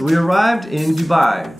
So we arrived in Dubai.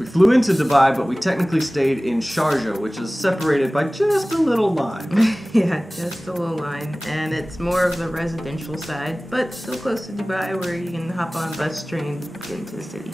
We flew into Dubai, but we technically stayed in Sharjah, which is separated by just a little line. yeah, just a little line. And it's more of the residential side, but still close to Dubai where you can hop on bus, train, get into the city.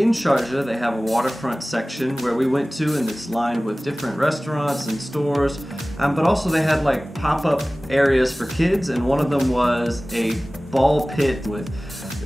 In Sharjah, they have a waterfront section where we went to, and it's lined with different restaurants and stores. Um, but also, they had like pop up areas for kids, and one of them was a ball pit with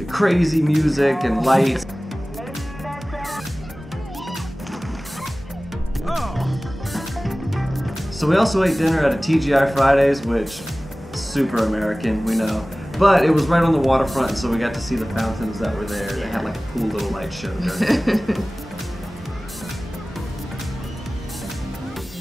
crazy music and lights. So we also ate dinner at a TGI Fridays, which super American, we know. But it was right on the waterfront, so we got to see the fountains that were there. They had like a cool little light show.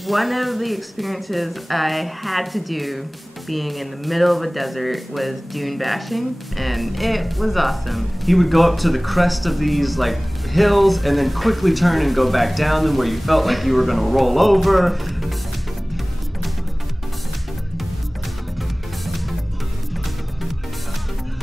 One of the experiences I had to do being in the middle of a desert was dune bashing, and it was awesome. He would go up to the crest of these like hills and then quickly turn and go back down them where you felt like you were gonna roll over.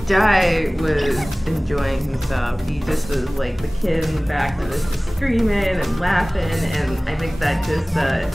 Jai was enjoying himself. He just was like the kid in the back that was just screaming and laughing, and I think that just uh,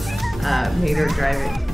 uh, made her drive it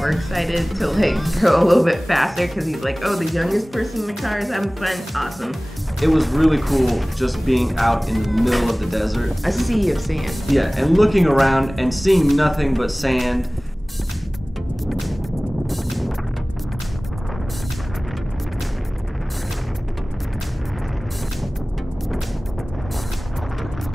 even more excited to like go a little bit faster because he's like, oh, the youngest person in the car is having fun. Awesome. It was really cool just being out in the middle of the desert. A sea of sand. Yeah, and looking around and seeing nothing but sand.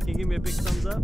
Can you give me a big thumbs up?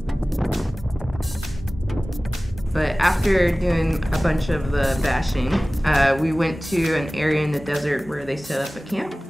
But after doing a bunch of the bashing, uh, we went to an area in the desert where they set up a camp.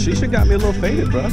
Shisha got me a little faded, bro.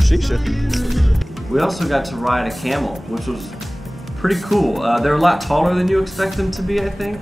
Shisha. We also got to ride a camel, which was pretty cool. Uh, they're a lot taller than you expect them to be, I think.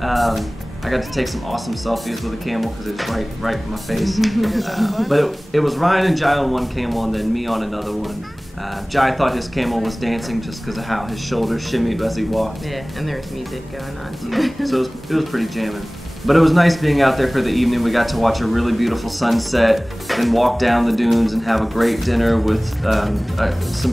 Um, I got to take some awesome selfies with a camel because it was right, right in my face. Uh, but it, it was Ryan and Jai on one camel and then me on another one. Uh, Jai thought his camel was dancing just because of how his shoulders shimmied as he walked. Yeah, and there was music going on too. so it was, it was pretty jamming. But it was nice being out there for the evening. We got to watch a really beautiful sunset, then walk down the dunes and have a great dinner with um, uh, some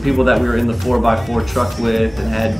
people that we were in the 4x4 truck with and had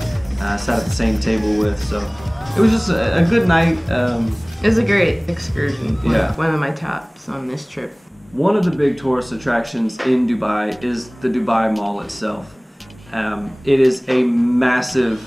uh, sat at the same table with. So it was just a, a good night. Um, it was a great excursion. One, Yeah. one of my tops on this trip. one of the big tourist attractions in Dubai is the Dubai Mall itself. Um, it is a massive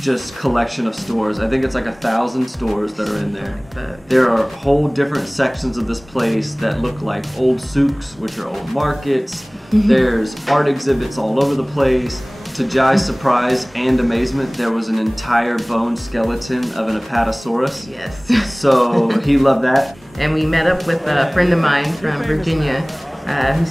just collection of stores. I think it's like a thousand stores that are in there. But There are whole different sections of this place that look like old souks, which are old markets. Mm-hmm. There's art exhibits all over the place. To Jai's mm-hmm. surprise and amazement, there was an entire bone skeleton of an Apatosaurus. yes. So he loved that. and we met up with a friend of mine from Virginia uh, who's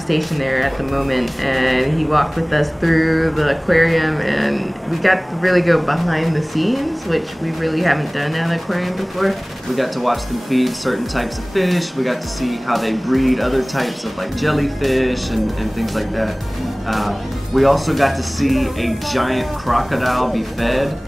stationed there at the moment, and he walked with us through the aquarium, and we got to really go behind the scenes, which we really haven't done at an aquarium before. We got to watch them feed certain types of fish. We got to see how they breed other types of like jellyfish and, and things like that. Uh, we also got to see a giant crocodile be fed.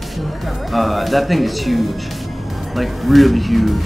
Uh, that thing is huge, like really huge.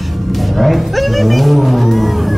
Right?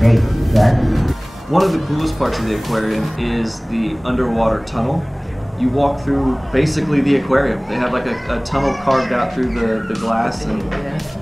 Great. That One of the coolest parts of the aquarium is the underwater tunnel. You walk through basically the aquarium. They have like a, a tunnel carved out through the, the glass and,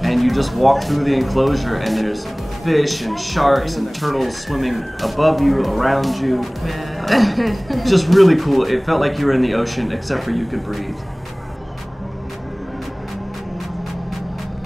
and you just walk through the enclosure and there's fish and sharks and turtles swimming above you, around you. Yeah. Just really cool. It felt like you were in the ocean except for you could breathe.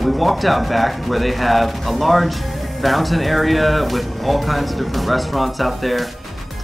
We walked out back where they have a large fountain area with all kinds of different restaurants out there.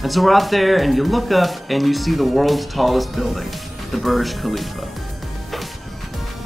And so we're out there and you look up and you see the world's tallest building, the Burj Khalifa.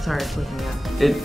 Sorry, it's looking up. It,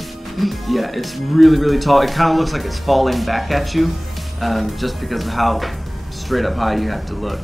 yeah, it's really, really tall. It kind of looks like it's falling back at you, um, just because of how straight up high you have to look.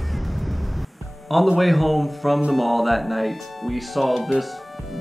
On the way home from the mall that night, we saw this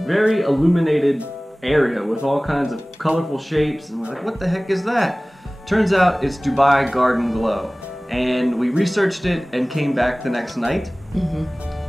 very illuminated area with all kinds of colorful shapes, and we're like, what the heck is that? Turns out it's Dubai Garden Glow. And we researched it and came back the next night.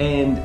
And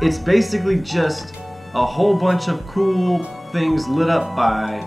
it's basically just a whole bunch of cool things lit up by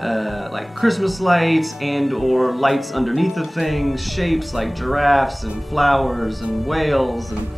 uh, like Christmas lights and or lights underneath the things, shapes like giraffes and flowers and whales and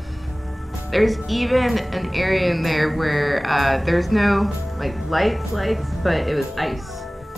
There's even an area in there where uh, there's no like lights, lights, but it was ice,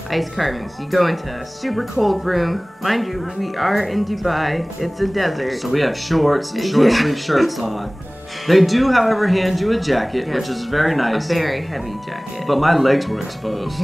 ice carvings. You go into a super cold room. Mind you, we are in Dubai. It's a desert. so we have shorts and short Yeah. sleeve shirts on. They do, however, hand you a jacket, Yes. which is very nice. a very heavy jacket. But my legs were exposed.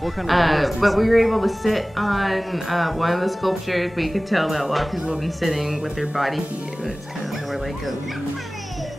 What kind of Uh, bars do you but we were able to sit on uh, one of the sculptures, but you could tell that a lot of people have been sitting with their body heat, and it's kind of more like a.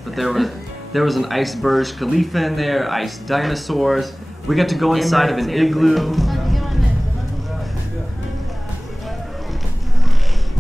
But there was there was an ice Burj Khalifa in there, ice dinosaurs. We got to go inside of an igloo.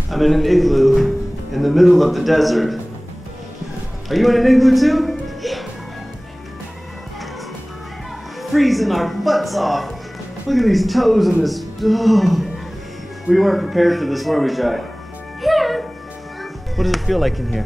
I'm in an igloo in the middle of the desert. Are you in an igloo too? Freezing our butts off. Look at these toes in this. Oh. We weren't prepared for this, were we, Jai? What does it feel like in here?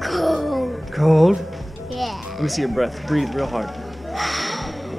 Cold. Cold. Yeah. Let me see your breath. Breathe real hard.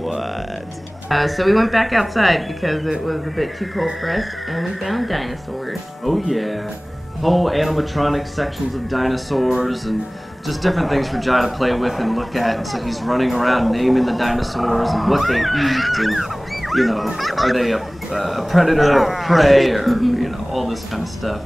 What? Uh, so we went back outside because it was a bit too cold for us, and we found dinosaurs. Oh yeah. Whole animatronic sections of dinosaurs and just different things for Jai to play with and look at. And so he's running around naming the dinosaurs and what they eat and you know, are they a, a predator or a prey or you know, all this kind of stuff.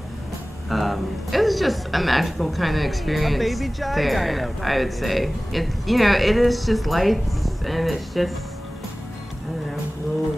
Um, It was just a magical kind of experience baby there. dino. I would say it. You know, it is just lights, and it's just I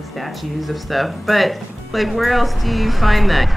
statues of stuff. But like, where else do you find that?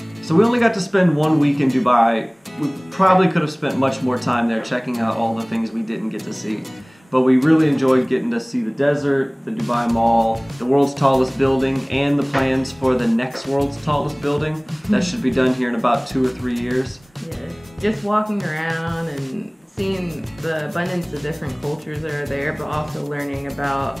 so we only got to spend one week in Dubai. We probably could have spent much more time there checking out all the things we didn't get to see. But we really enjoyed getting to see the desert, the Dubai Mall, the world's tallest building, and the plans for the next world's tallest building. That should be done here in about two or three years. Yeah, just walking around and seeing the abundance of different cultures that are there, but also learning about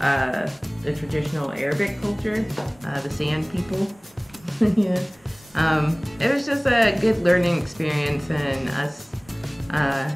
uh, the traditional Arabic culture, uh, the Sand people. yeah. Um, it was just a good learning experience, and us uh,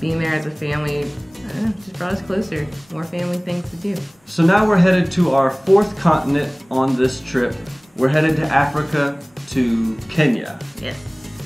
being there as a family uh, just brought us closer. More family things to do. So now we're headed to our fourth continent on this trip. We're headed to Africa, to Kenya. Yes.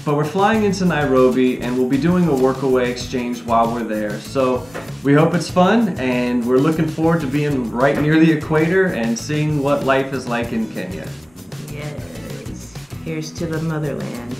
But we're flying into Nairobi and we'll be doing a workaway exchange while we're there. So we hope it's fun and we're looking forward to being right near the equator and seeing what life is like in Kenya. Yes. Here's to the motherland.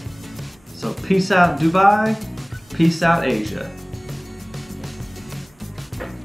So peace out Dubai, peace out Asia.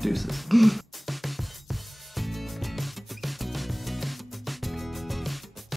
Deuces.